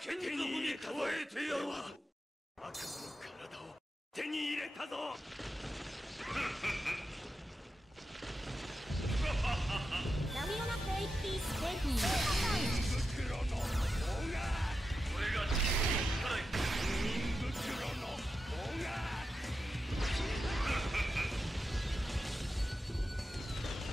剣に加えてやろう悪魔の体を手に入れたぞ。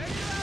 Take it out!